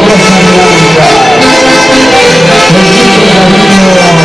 Thank you.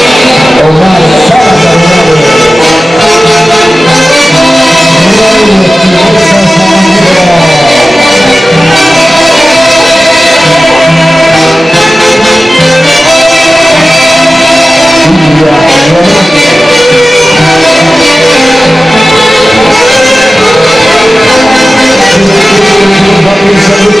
Thank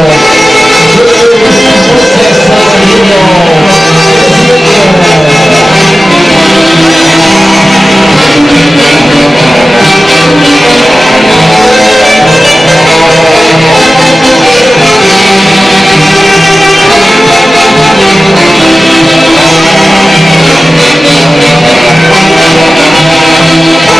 you.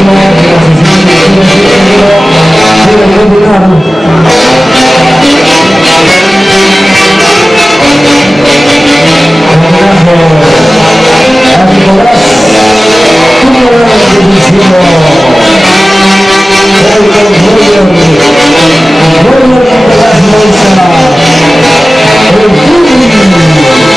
Muy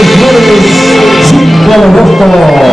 Flores, 5 de.